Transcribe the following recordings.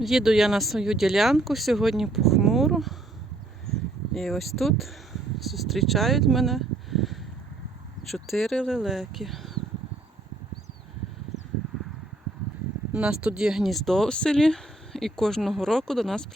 Їду я на свою ділянку сьогодні похмуро. І ось тут зустрічають мене чотири лелеки. У нас тут є гніздо в селі, і кожного року до нас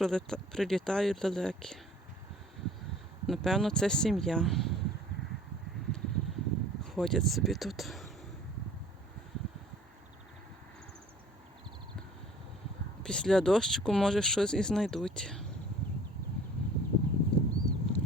прилітають лелеки. Напевно, це сім'я. Ходять собі тут. Після дощику, може, щось і знайдуть.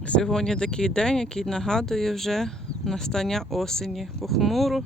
Сьогодні такий день, який нагадує вже настання осені. Похмуру,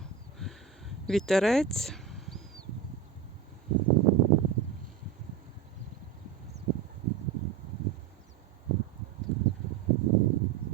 вітерець.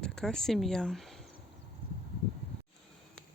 Така сім'я.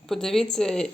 Подивіться,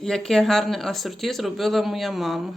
яке гарне асорті зробила моя мама.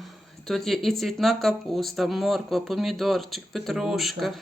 Тут є і цвітна капуста, морква, помідорчик, петрушка,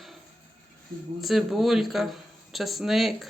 цибулька, часник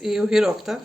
і огірок, так?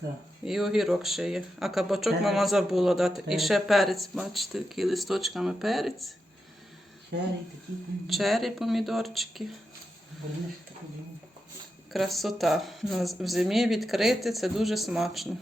Так. І огірок ще є. А кабачок Перець. мама забула дати. І ще перець, бачите, такий листочками перець, Чері такі. чері помідорчики. Красота. В зимі відкрити це дуже смачно.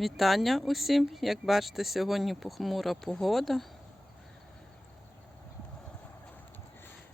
Вітання усім. Як бачите, сьогодні похмура погода.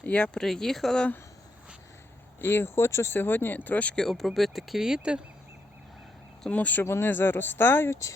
Я приїхала і хочу сьогодні трошки обробити квіти, тому що вони заростають.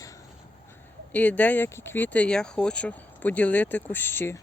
І деякі квіти я хочу поділити кущі.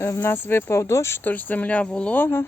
Е, В нас випав дощ, тож земля волога.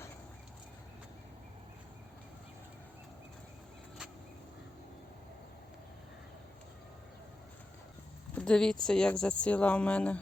Дивіться, як заціла у мене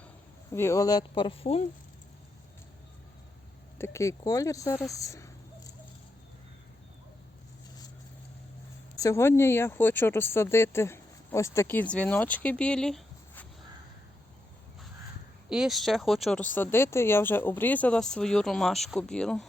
Віолет парфум. Такий колір зараз. Сьогодні я хочу розсадити ось такі дзвіночки білі. І ще хочу розсадити, я вже обрізала свою ромашку білу.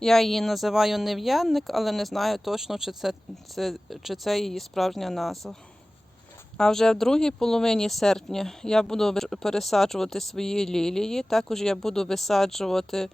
Я її називаю нев'янник, але не знаю точно, чи це, це, чи це її справжня назва. А вже в другій половині серпня я буду пересаджувати свої лілії. Також я буду висаджувати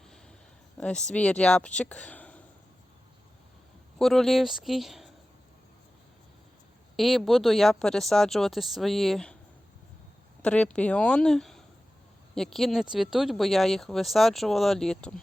е, свій рябчик королівський. І буду я пересаджувати свої три піони, які не цвітуть, бо я їх висаджувала літом.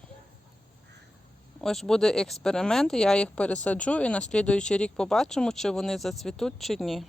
Ось буде експеримент, я їх пересаджу і на слідуючий рік побачимо, чи вони зацвітуть, чи ні.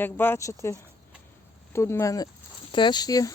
Як бачите, тут в мене теж є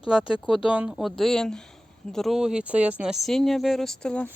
платикодон один, другий, це я з насіння виростила.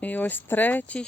І ось третій,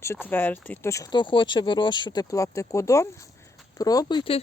четвертий. Тож, хто хоче вирощувати платикодон, пробуйте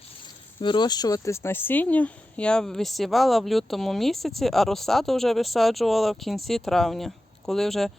вирощувати з насіння. Я висівала в лютому місяці, а розсаду вже висаджувала в кінці травня, коли вже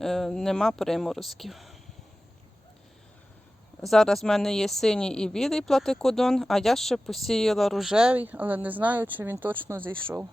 е, нема приморозків. Зараз в мене є синій і білий платикодон, а я ще посіяла рожевий, але не знаю, чи він точно зійшов.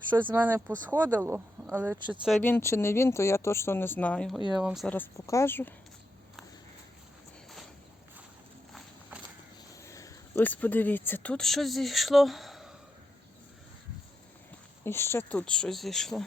Щось з мене посходило, але чи це він, чи не він, то я точно не знаю. Я вам зараз покажу. Ось подивіться, тут щось зійшло. І ще тут щось зійшло.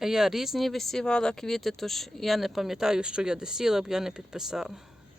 Я різні висівала квіти, тож я не пам'ятаю, що я досіла, бо я не підписала.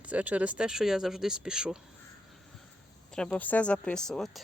Це через те, що я завжди спішу. Треба все записувати.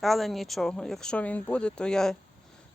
Але нічого. Якщо він буде, то я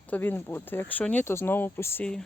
то він буде. Якщо ні, то знову посію.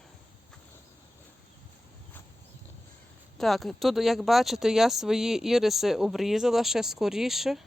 Так, тут, як бачите, я свої іриси обрізала ще скоріше.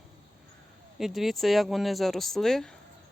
І дивіться, як вони заросли.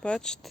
Бачите?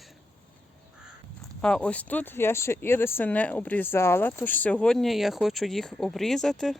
А ось тут я ще іриси не обрізала, тож сьогодні я хочу їх обрізати,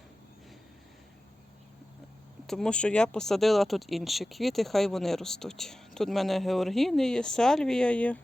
тому що я посадила тут інші квіти, хай вони ростуть. Тут в мене георгіни є, сальвія є,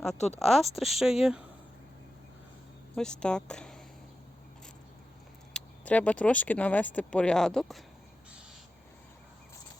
а тут астри ще є. Ось так. Треба трошки навести порядок.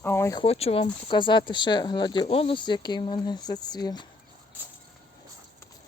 Ой, хочу вам показати ще гладіолус, який в мене зацвів.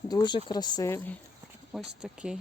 Дуже красивий. Ось такий.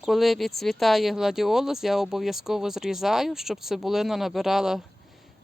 Коли відцвітає гладіолус, я обов'язково зрізаю, щоб цибулина набирала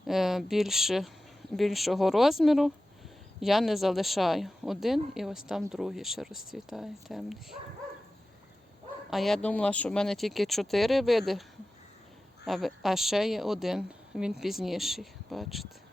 е, більше, більшого розміру. Я не залишаю. Один і ось там другий ще розцвітає темний. А я думала, що в мене тільки чотири види, а ще є один. Він пізніший, бачите.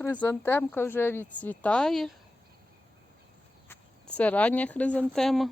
Хризантемка вже відцвітає. Це рання хризантема.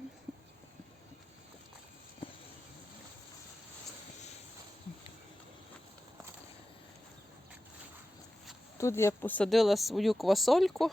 Тут я посадила свою квасольку.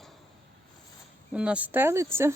Вона стелиться.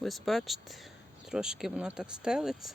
Ось бачите, трошки вона так стелиться.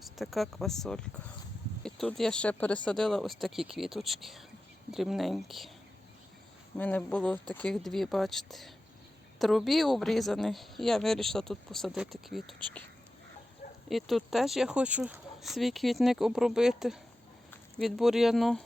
Ось така квасолька. Тут я ще пересадила ось такі квіточки дрібненькі. У мене було таких дві, бачите, трубі обрізаних. Я вирішила тут посадити квіточки. І тут теж я хочу свій квітник обробити від бур'яну.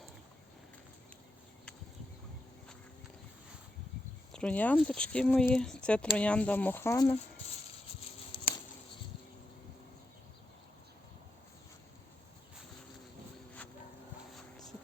Трояндочки мої. Це троянда мохана.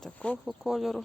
Це такого кольору.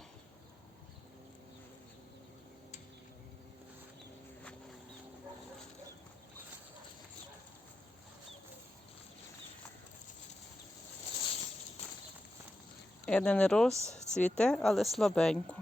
Еден роз цвіте, але слабенько.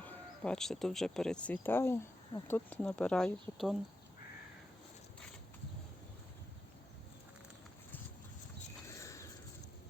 Бачите, тут вже перецвітає, а тут набирає бутон.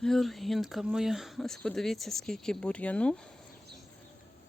Георгінка моя. Ось подивіться, скільки бур'яну.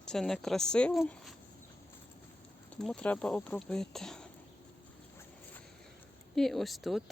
Це некрасиво, тому треба обробити. І ось тут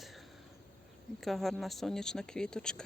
яка гарна сонячна квіточка.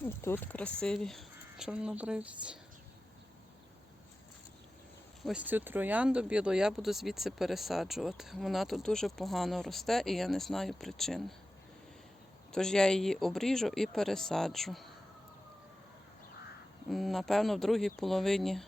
І тут красиві чорнобривці. Ось цю троянду білу я буду звідси пересаджувати. Вона тут дуже погано росте і я не знаю причин. Тож я її обріжу і пересаджу. Напевно, в другій половині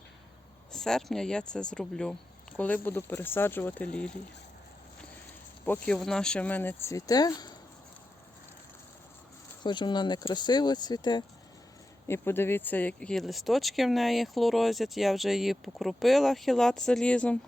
серпня я це зроблю, коли буду пересаджувати лілії. Поки вона ще в мене цвіте, хоч вона не красиво цвіте. І подивіться, які листочки в неї хлорозять. Я вже її покропила хілат залізом.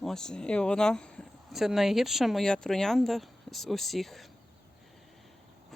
Ось, і вона це найгірша моя троянда з усіх.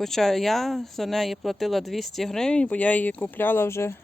Хоча я за неї платила 200 гривень, бо я її купляла вже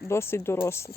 досить дорослу.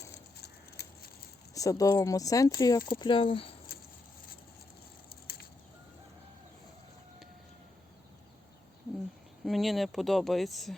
В садовому центрі я купляла. Мені не подобається,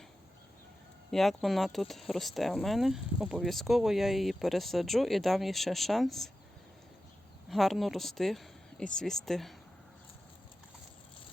як вона тут росте у мене. Обов'язково я її пересаджу і дам їй ще шанс гарно рости і цвісти.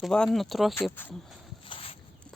Ванну трохи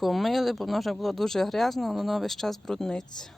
помили, бо вона вже була дуже грязна, але вона весь час брудниться.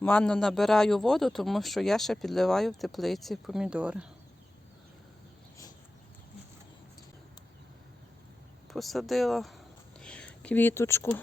В Ванну набираю воду, тому що я ще підливаю в теплиці помідори. Посадила квіточку.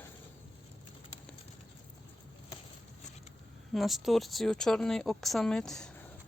Настурцію чорний оксамит.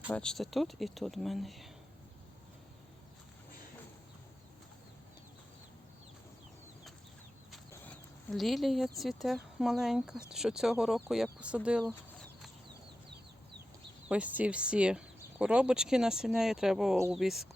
Бачите, тут і тут в мене є. Лілія цвіте маленька, що цього року я посадила. Ось ці всі коробочки на сінеї треба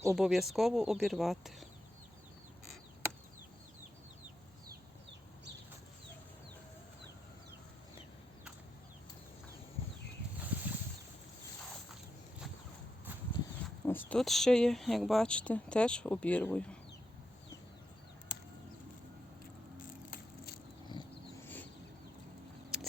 обов'язково обірвати. Ось тут ще є, як бачите, теж обірвую.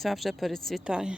Ця вже перецвітає.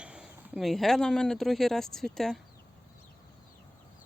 Мігела в мене другий раз цвіте.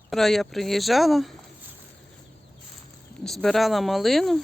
Вчора я приїжджала, збирала малину.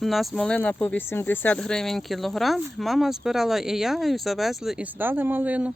У нас малина по 80 гривень кілограм. Мама збирала і я, і завезли, і здали малину.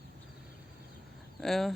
Е,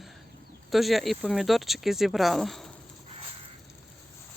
Тож я і помідорчики зібрала.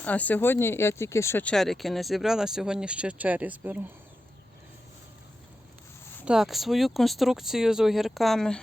А сьогодні я тільки ще черіки не зібрала, сьогодні ще чері зберу. Так, свою конструкцію з огірками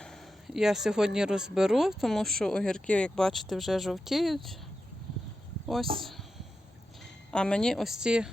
я сьогодні розберу, тому що огірки, як бачите, вже жовтіють. Ось. А мені ось ці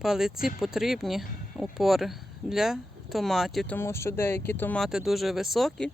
палиці потрібні опори для томатів, тому що деякі томати дуже високі,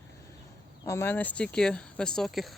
а в мене стільки високих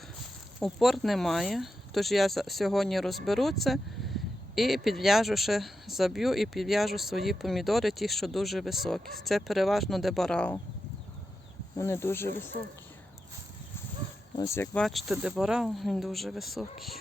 опор немає. Тож я сьогодні розберу це і підв'яжу ще, заб'ю і підв'яжу свої помідори, ті, що дуже високі. Це переважно дебарао. Вони дуже високі. Ось як бачите, дебарао, він дуже високий.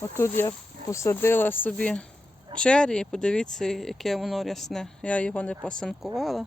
Отут я посадила собі чері, подивіться, яке воно рясне. Я його не пасанкувала.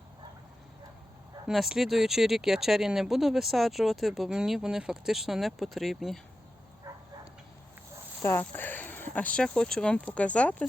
На слідуючий рік я чері не буду висаджувати, бо мені вони фактично не потрібні. Так, а ще хочу вам показати.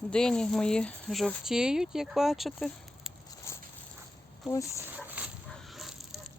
Дині мої жовтіють, як бачите. Ось.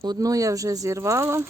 Одну я вже зірвала,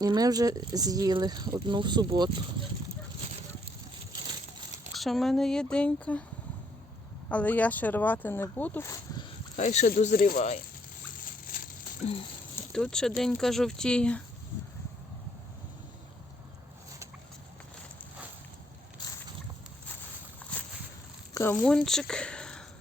і ми вже з'їли одну в суботу. Ще в мене є денька, але я ще рвати не буду. Хай ще дозріває. Тут ще денька жовтіє. Кавунчик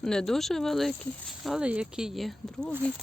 не дуже великий, але який є. Другий.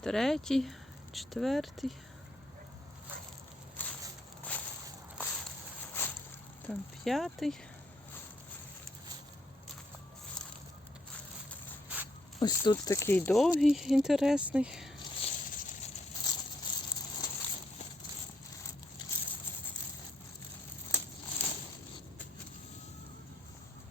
Третій, четвертий. Там п'ятий. Ось тут такий довгий, інтересний.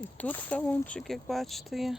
І тут кавунчик, як бачите, є.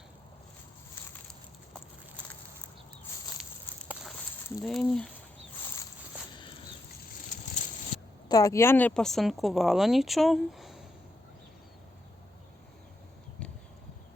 Дині. Так, я не пасанкувала нічого.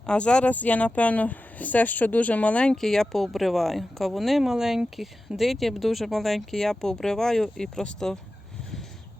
А зараз я, напевно, все, що дуже маленьке, я пообриваю. Кавуни маленькі, дині дуже маленькі, я пообриваю і просто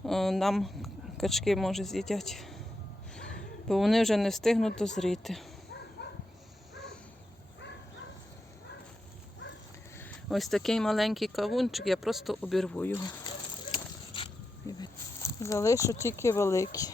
е, нам качки може з'їдять. Бо вони вже не встигнуть дозріти. Ось такий маленький кавунчик, я просто обірву його. Залишу тільки великі.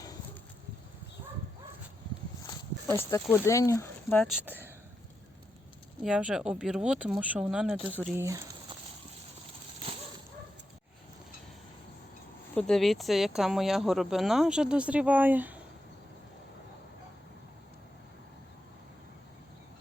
Ось таку диню, бачите, я вже обірву, тому що вона не дозоріє. Подивіться, яка моя горобина вже дозріває.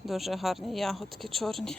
Дуже гарні ягодки чорні.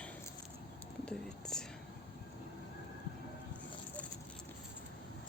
Подивіться.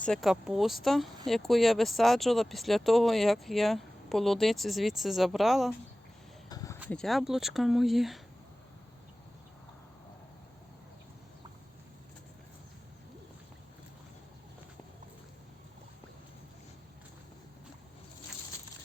Це капуста, яку я висаджувала після того, як я полуниці звідси забрала. Яблучка мої.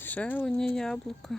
Ще одні яблука.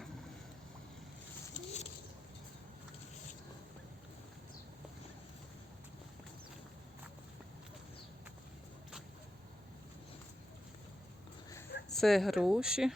Це груші.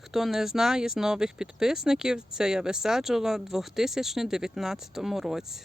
Хто не знає з нових підписників, це я висаджувала в 2019 році.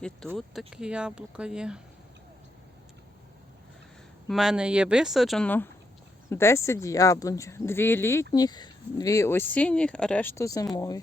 І тут такі яблука є. У мене є висаджено 10 яблунь. Дві літніх, дві осінніх, а решту зимові.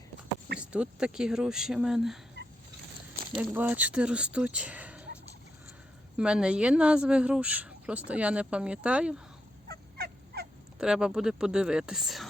Ось тут такі груші в мене, як бачите, ростуть. У мене є назви груш, просто я не пам'ятаю. Треба буде подивитися.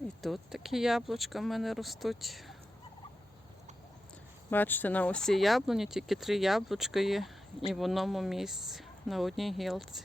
І тут такі яблучка в мене ростуть. Бачите, на усі яблуні тільки три яблучка є і в одному місці на одній гілці.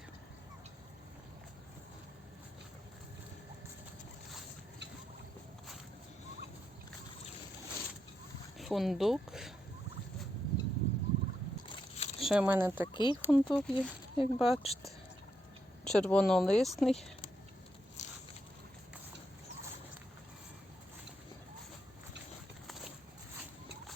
Фундук. Ще в мене такий фундук є, як бачите. Червонолисний.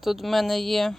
Тут в мене є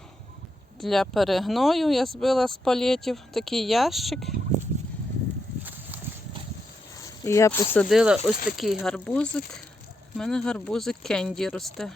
для перегною, я збила з палетів такий ящик. І я посадила ось такий гарбузик. У мене гарбузик кенді росте.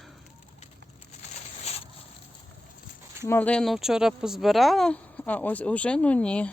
Малину вчора позбирала, а ось ожину ні.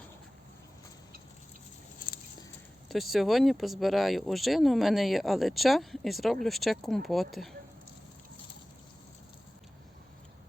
То сьогодні позбираю ожину, у мене є алеча і зроблю ще компоти.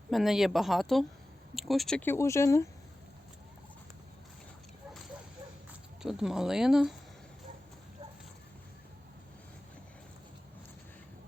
У мене є багато кущиків ужини. Тут малина.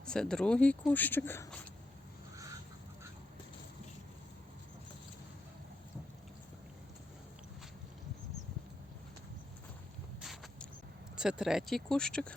Це другий кущик. Це третій кущик.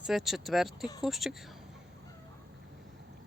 Це четвертий кущик.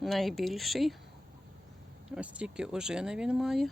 Найбільший. Ось тільки ожини він має.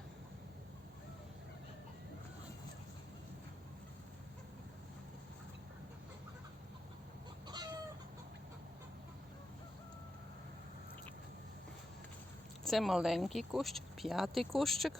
Це маленький кущик, п'ятий кущик.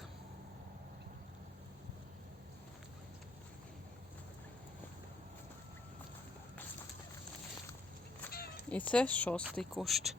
І це шостий кущик.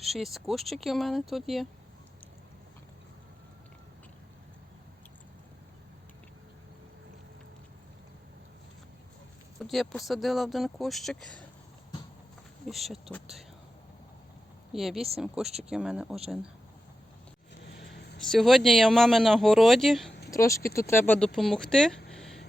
Шість кущиків у мене тут є. Тут я посадила один кущик. І ще тут. Є вісім кущиків у мене ожини. Сьогодні я в мами на городі. Трошки тут треба допомогти.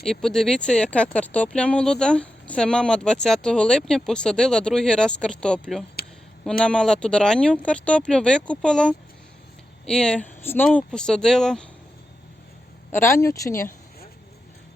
І подивіться, яка картопля молода. Це мама 20 липня посадила другий раз картоплю. Вона мала тут ранню картоплю, викупала і знову посадила ранню чи ні?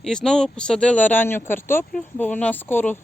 І знову посадила ранню картоплю, бо вона скоро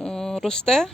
е, росте.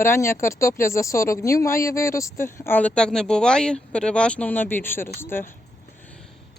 Рання картопля за 40 днів має вирости, але так не буває, переважно вона більше росте.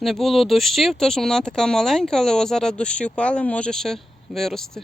Не було дощів, тож вона така маленька, але о, зараз дощі впали, може ще вирости.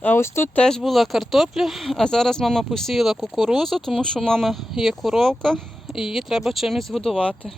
А ось тут теж була картопля, а зараз мама посіяла кукурузу, тому що в мами є коровка і її треба чимось годувати.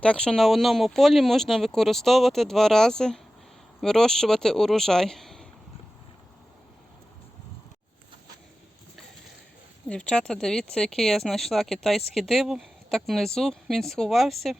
Так що на одному полі можна використовувати два рази, вирощувати урожай. Дівчата, дивіться, який я знайшла китайське диво. Так внизу він сховався,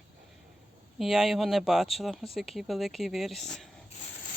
і я його не бачила. Ось який великий виріс.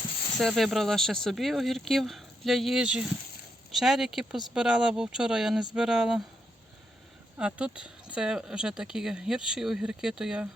Це вибрала ще собі огірків для їжі. Черіки позбирала, бо вчора я не збирала. А тут це вже такі гірші огірки, то я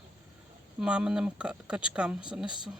маминим качкам занесу.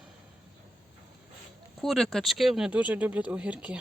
Кури, качки, вони дуже люблять огірки.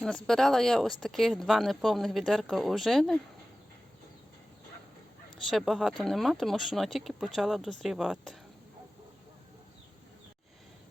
Назбирала я ось таких два неповних відерка ожини. Ще багато нема, тому що вона тільки почала дозрівати.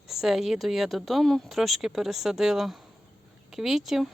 Все, їду я додому, трошки пересадила квітів,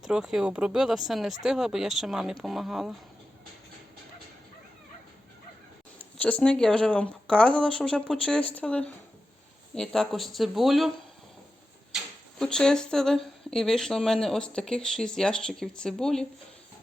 трохи обробила, все не встигла, бо я ще мамі допомагала. Чесник я вже вам показувала, що вже почистили. І також цибулю почистили. І вийшло в мене ось таких 6 ящиків цибулі.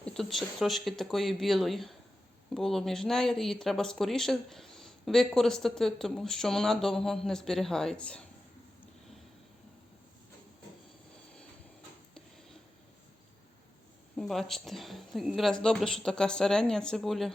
І тут ще трошки такої білої було між нею. Її треба скоріше використати, тому що вона довго не зберігається. Бачите, якраз добре, що така середня цибуля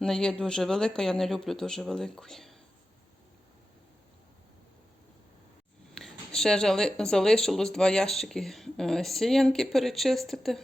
не є дуже велика, я не люблю дуже великої. Ще залишилось два ящики е, сіянки перечистити.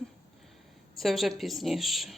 Це вже пізніше.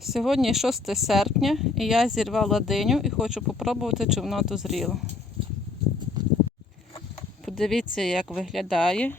Сьогодні 6 серпня, і я зірвала диню і хочу попробувати, чи вона дозріла. Подивіться, як виглядає.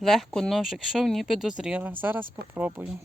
Легко ножик йшов, ніби дозріла. Зараз спробую.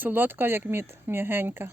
Солодка, як мід, м'ягенька.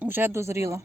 Вже дозріла.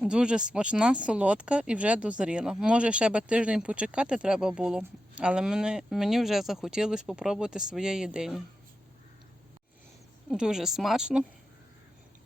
Дуже смачна, солодка і вже дозріла. Може, ще би тиждень почекати треба було, але мені, мені вже захотілося спробувати своє їдення. Дуже смачно.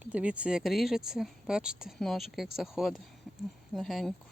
Подивіться, як ріжеться. Бачите, ножик як заходить легенько.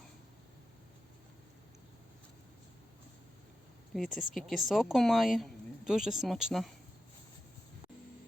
Дивіться, скільки соку має. Дуже смачна.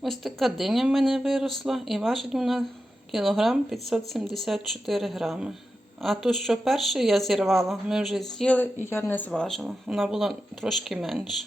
Ось така диня в мене виросла і важить вона кілограм 574 грами. А ту, що перше я зірвала, ми вже з'їли і я не зважила. Вона була трошки менша.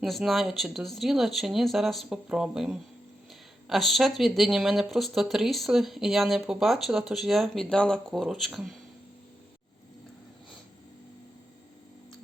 Не знаю, чи дозріла, чи ні, зараз спробуємо. А ще дві дині мене просто трісли, і я не побачила, тож я віддала курочкам.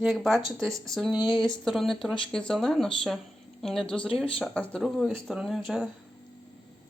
Як бачите, з однієї сторони трошки зелено ще не дозрівша, а з другої сторони вже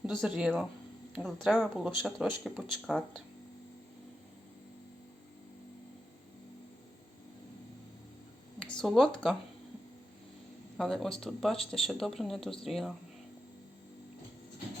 дозріло. Але треба було ще трошки почекати. Солодка, але ось тут, бачите, ще добре не дозріла.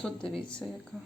Тут дивіться, яка.